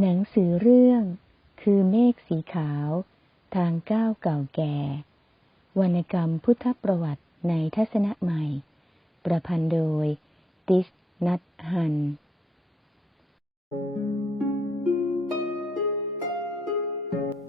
หนังสือเรื่อง คือเมฆสีขาว ทางก้าวเก่าแก่ วรรณกรรมพุทธประวัติในทัศนะใหม่ ประพันธ์โดย ติสนัทฮัน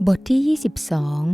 บทที่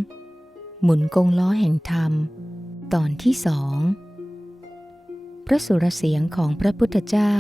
22 หมุนกงล้อแห่งธรรม ตอนที่สอง พระสุรเสียงของพระพุทธเจ้า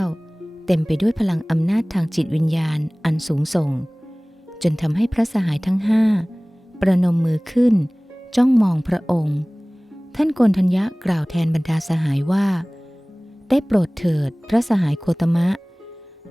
เต็มไปด้วยพลังอำนาจทางจิตวิญญาณอันสูงส่ง จนทำให้พระสหายทั้งห้าประนมมือขึ้น จ้องมองพระองค์ ท่านโกนทัญญะกล่าวแทนบรรดาสหายว่า ได้โปรดเถิดพระสหายโคตมะ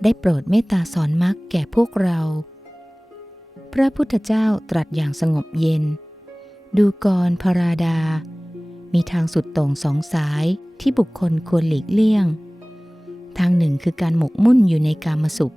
ได้โปรดเมตตาสอนมรรคแก่พวกเรา พระพุทธเจ้าตรัสอย่างสงบเย็น ดูกรพราดา มีทางสุดต่งสองสายที่บุคคลควรหลีกเลี่ยง ทางหนึ่งคือการหมกมุ่นอยู่ในกามสุข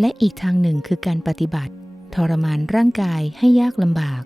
และอีกทางหนึ่งคือการปฏิบัติ ทรมานร่างกายให้ยากลำบาก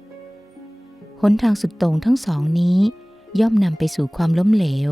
หนทางสุดโต่งทั้งสองนี้ ย่อมนำไปสู่ความล้มเหลว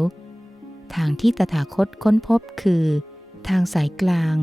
ทางที่ตถาคตค้นพบคือ ทางสายกลาง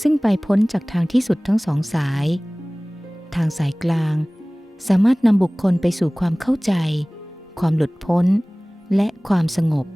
ซึ่งไปพ้นจากทางที่สุดทั้งสองสาย ทางสายกลาง สามารถนำบุคคลไปสู่ความเข้าใจ ความหลุดพ้น และความสงบ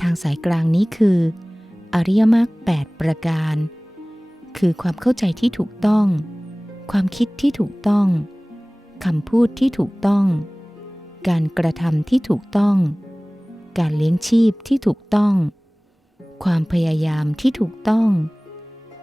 ทางสายกลางนี้คือ อริยมรรค8ประการ คือความเข้าใจที่ถูกต้อง ความคิดที่ถูกต้องคำพูดที่ถูกต้อง การกระทำที่ถูกต้อง การเลี้ยงชีพที่ถูกต้อง ความพยายามที่ถูกต้อง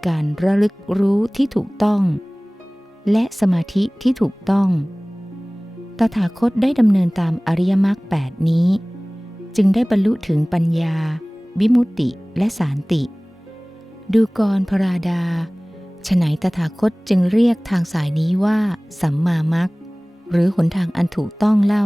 การระลึกรู้ที่ถูกต้อง และสมาธิที่ถูกต้อง ตถาคตได้ดำเนินตามอริยมรรคแปดนี้ จึงได้บรรลุถึงปัญญา วิมุตติและสานติ ดูกรพราดาฉไหนตถาคตจึงเรียกทางสายนี้ว่า สัมมามัคหรือหนทางอันถูกต้องเล่า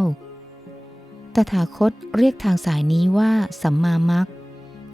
ตถาคตเรียกทางสายนี้ว่า สัมมามัค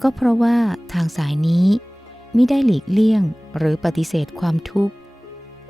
ก็เพราะว่าทางสายนี้มิได้หลีกเลี่ยงหรือปฏิเสธความทุกข์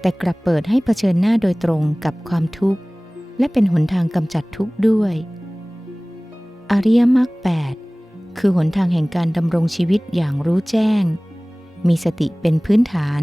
แต่กลับเปิดให้เผชิญหน้าโดยตรงกับความทุกข์ และเป็นหนทางกำจัดทุกข์ด้วย อริยมรรคแปด คือหนทางแห่งการดำรงชีวิตอย่างรู้แจ้ง มีสติเป็นพื้นฐาน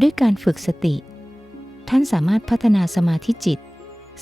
ด้วยการฝึกสติ ท่านสามารถพัฒนาสมาธิจิต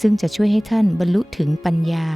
ซึ่งจะช่วยให้ท่านบรรลุถึงปัญญา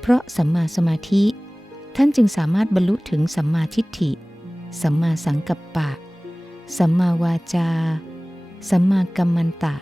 เพราะสัมมาสมาธิ ท่านจึงสามารถบรรลุถึงสัมมาทิฏฐิ สัมมาสังกัปปะ สัมมาวาจา สัมมากัมมันตะ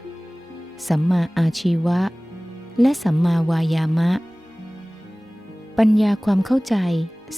สัมมาอาชีวะ และสัมมาวายามะ ปัญญาความเข้าใจ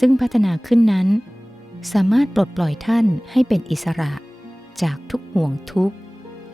ซึ่งพัฒนาขึ้นนั้น สามารถปลดปล่อยท่านให้เป็นอิสระ จากทุกห่วงทุกข์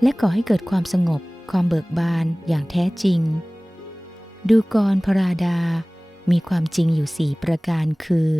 และก่อให้เกิดความสงบความเบิกบานอย่างแท้จริง ดูกรพราดา มีความจริงอยู่สี่ประการคือ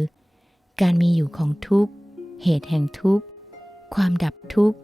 การมีอยู่ของทุกข์ เหตุแห่งทุกข์ ความดับทุกข์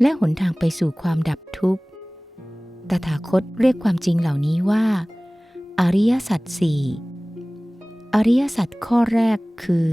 และหนทางไปสู่ความดับทุกข์ ตถาคตเรียกความจริงเหล่านี้ว่า อริยสัจสี่ อริยสัจข้อแรกคือ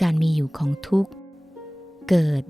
การมีอยู่ของทุกข์ เกิด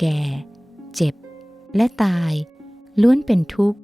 แก่ เจ็บ และตาย ล้วนเป็นทุกข์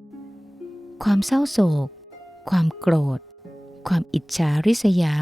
ความเศร้าโศก ความโกรธ ความอิจฉาริษยา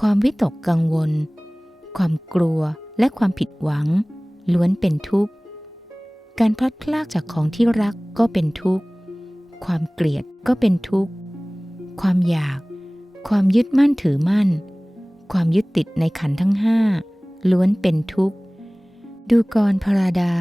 ความวิตกกังวล ความกลัวและความผิดหวัง ล้วนเป็นทุกข์ การพลัดพรากจากของที่รักก็เป็นทุกข์ ความเกลียดก็เป็นทุกข์ ความอยาก ความยึดมั่นถือมั่น ความยึดติดในขันทั้งห้าล้วนเป็นทุกข์ ดูกรพราดา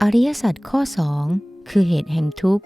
อริยสัจข้อสองคือเหตุแห่งทุกข์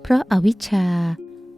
เพราะอาวิชชา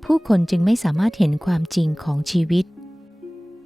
ผู้คนจึงไม่สามารถเห็นความจริงของชีวิต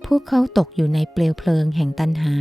พวกเขาตกอยู่ในเปลวเพลิงแห่งตัณหา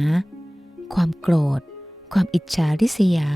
ความโกรธ ความอิจฉาริษยา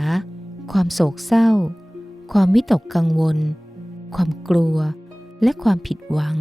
ความโศกเศร้า ความวิตกกังวล ความกลัว และความผิดหวัง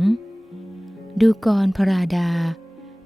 ดูกรพราดา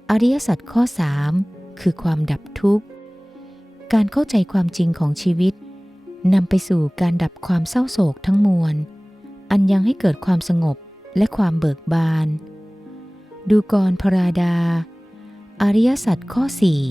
อริยสัจข้อสามคือความดับทุกข์ การเข้าใจความจริงของชีวิตนำไปสู่การดับความเศร้าโศกทั้งมวล อันยังให้เกิดความสงบและความเบิกบาน ดูกรพราดา อริยสัจข้อสี่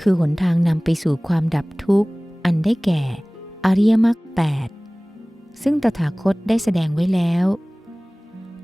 คือหนทางนำไปสู่ความดับทุกข์ อันได้แก่ อริยมรรคแปดซึ่งตถาคตได้แสดงไว้แล้ว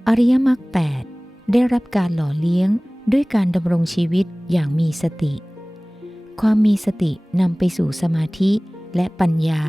อริยมรรคแปด ได้รับการหล่อเลี้ยงด้วยการดำรงชีวิตอย่างมีสติ ความมีสตินำไปสู่สมาธิและปัญญา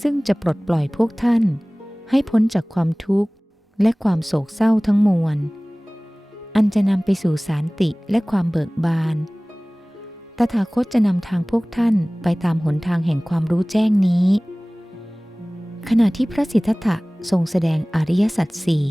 ซึ่งจะปลดปล่อยพวกท่าน ให้พ้นจากความทุกข์และความโศกเศร้าทั้งมวล อันจะนำไปสู่สารติและความเบิกบาน ตถาคตจะนำทางพวกท่านไปตามหนทางแห่งความรู้แจ้งนี้ ขณะที่พระสิทธัตถะทรงแสดงอริยสัจสี่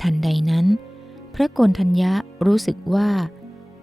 ทันใดนั้น ระโกนทัญญะรู้สึกว่า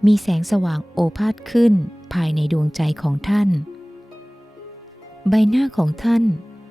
มีแสงสว่างโอภาษขึ้นภายในดวงใจของท่าน ใบหน้าของท่าน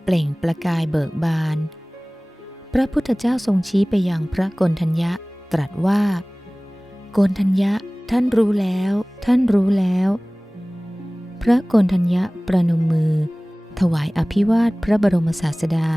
เปล่งประกายเบิกบาน พระพุทธเจ้าทรงชี้ไปยังพระโกนทัญญะตรัสว่า โกนทัญญะท่านรู้แล้ว ท่านรู้แล้ว พระโกนทัญญะประนมมือ ถวายอภิวาทพระบรมศาสดา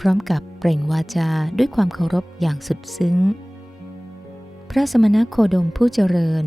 พร้อมกับเปล่งวาจาด้วยความเคารพอย่างสุดซึ้ง ระสมณโคดมผู้เจริญ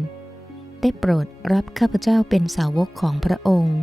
ได้โปรดรับข้าพเจ้าเป็นสาวกของพระองค์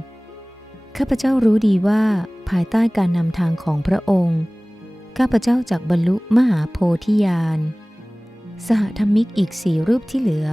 ข้าพเจ้ารู้ดีว่าภายใต้การนำทางของพระองค์ ข้าพเจ้าจากบรรลุมหาโพธิญาณ สหธรรมิกอีกสี่รูปที่เหลือ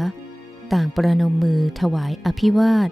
ต่างประนมมือถวายอภิวาท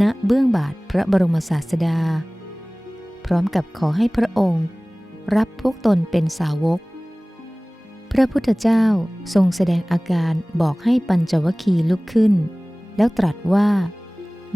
ณเบื้องบาทพระบรมศาสดา พร้อมกับขอให้พระองค์ รับพวกตนเป็นสาวก พระพุทธเจ้าทรงแสดงอาการบอกให้ปัญจวคีลุกขึ้น แล้วตรัสว่า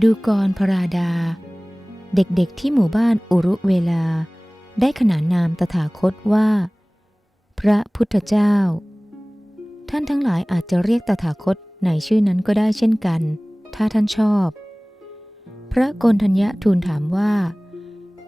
ดูกรพราดา เด็กๆที่หมู่บ้านอุรุเวลา ได้ขนานนามตถาคตว่า พระพุทธเจ้า ท่านทั้งหลายอาจจะเรียกตถาคตในชื่อนั้นก็ได้เช่นกัน ถ้าท่านชอบ พระโกนทัญญะทูลถามว่า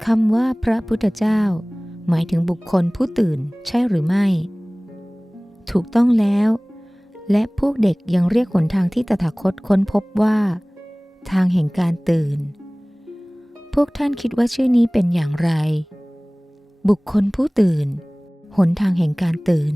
คำว่าพระพุทธเจ้า หมายถึงบุคคลผู้ตื่นใช่หรือไม่ ถูกต้องแล้ว และพวกเด็กยังเรียกหนทางที่ตถาคตค้นพบว่า ทางแห่งการตื่น พวกท่านคิดว่าชื่อนี้เป็นอย่างไร บุคคลผู้ตื่น หนทางแห่งการตื่น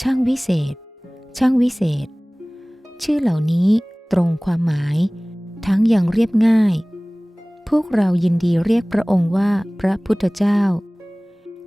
ช่างวิเศษ ช่างวิเศษ ชื่อเหล่านี้ตรงความหมาย ทั้งยังเรียบง่าย พวกเรายินดีเรียกพระองค์ว่าพระพุทธเจ้า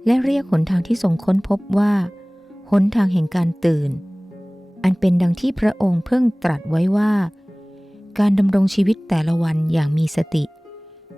และเรียกหนทางที่ทรงค้นพบว่า หนทางแห่งการตื่น อันเป็นดังที่พระองค์เพิ่งตรัสไว้ว่า การดำรงชีวิตแต่ละวันอย่างมีสติ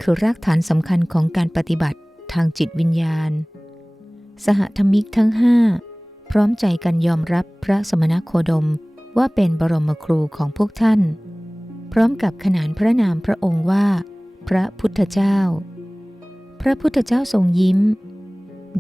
คือรากฐานสำคัญของการปฏิบัติทางจิตวิญญาณ สหธรรมิกทั้งห้าพร้อมใจกันยอมรับพระสมณโคดมว่าเป็นบรมครูของพวกท่าน พร้อมกับขนานพระนามพระองค์ว่า พระพุทธเจ้า พระพุทธเจ้าทรงยิ้ม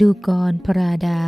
ดูกรพราดา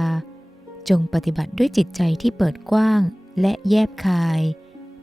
จงปฏิบัติด้วยจิตใจที่เปิดกว้างและแยบคาย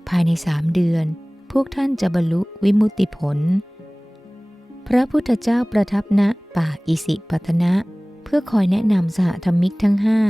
ภายในสามเดือน พวกท่านจะบรรลุวิมุตติผล พระพุทธเจ้าประทับณป่าอิสิปตนะ เพื่อคอยแนะนำสหธรรมิกทั้งห้า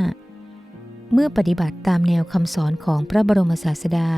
เมื่อปฏิบัติตามแนวคำสอนของพระบรมศาสดา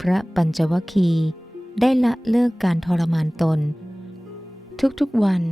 พระปัญจวคีได้ละเลิกการทรมานตน ทุกๆวัน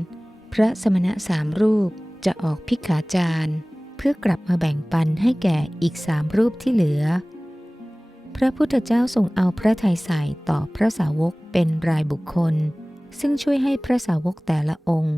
พระสมณะสามรูปจะออกพิกขาจารย์ เพื่อกลับมาแบ่งปันให้แก่อีกสามรูปที่เหลือ พระพุทธเจ้าทรงเอาพระทัยใส่ต่อพระสาวกเป็นรายบุคคล ซึ่งช่วยให้พระสาวกแต่ละองค์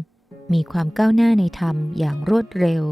มีความก้าวหน้าในธรรมอย่างรวดเร็ว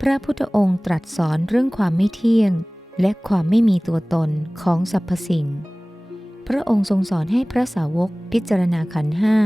พระพุทธองค์ตรัสสอนเรื่องความไม่เที่ยง และความไม่มีตัวตนของสรรพสิ่ง พระองค์ทรงสอนให้พระสาวกพิจารณาขันห้า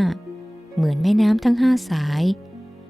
เหมือนแม่น้ำทั้งห้าสาย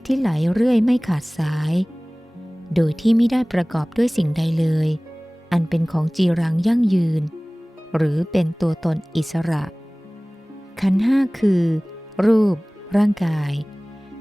ที่ไหลเรื่อยไม่ขาดสาย โดยที่ไม่ได้ประกอบด้วยสิ่งใดเลย อันเป็นของจีรังยั่งยืน หรือเป็นตัวตนอิสระ ขันห้าคือ รูป ร่างกาย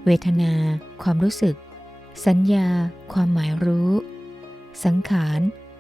เวทนา ความรู้สึก สัญญา ความหมายรู้ สังขาร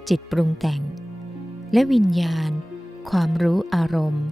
จิตปรุงแต่ง และวิญญาณ ความรู้อารมณ์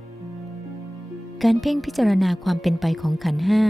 การเพ่งพิจารณาความเป็นไปของขันห้า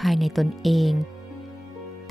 ภายในตนเอง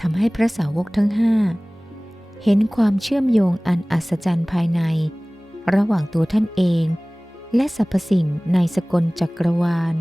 ทำให้พระสาวกทั้งห้า เห็นความเชื่อมโยงอันอัศจรรย์ภายใน ระหว่างตัวท่านเอง และสรรพสิ่งในสกลจักรวาล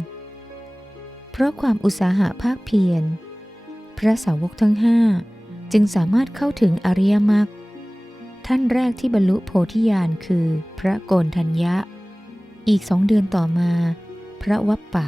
เพราะความอุตสาหะภาคเพียร พระสาวกทั้งห้าจึงสามารถเข้าถึงอริยมรรคท่านแรกที่บรรลุโพธิญาณคือพระโกนทัญญะ อีกสองเดือนต่อมา พระวัปปะ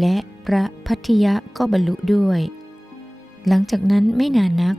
และพระพัทธยะก็บรรลุด้วย หลังจากนั้นไม่นานนัก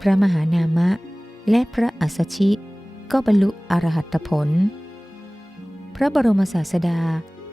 พระมหานามะ และพระอัสสชิก็บรรลุอรหัตผล พระบรมศาสดา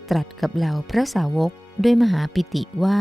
ตรัสกับเหล่าพระสาวกด้วยมหาปิติว่า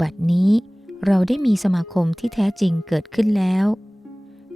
บัดนี้เราได้มีสมาคมที่แท้จริงเกิดขึ้นแล้ว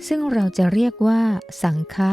ซึ่งเราจะเรียกว่าสังฆะ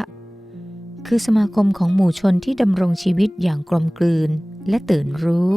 คือสมาคมของหมู่ชนที่ดำรงชีวิตอย่างกลมกลืนและตื่นรู้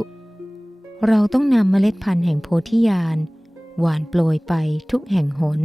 เราต้องนำเมล็ดพันธุ์แห่งโพธิญาณหวานโปรยไปทุกแห่งหน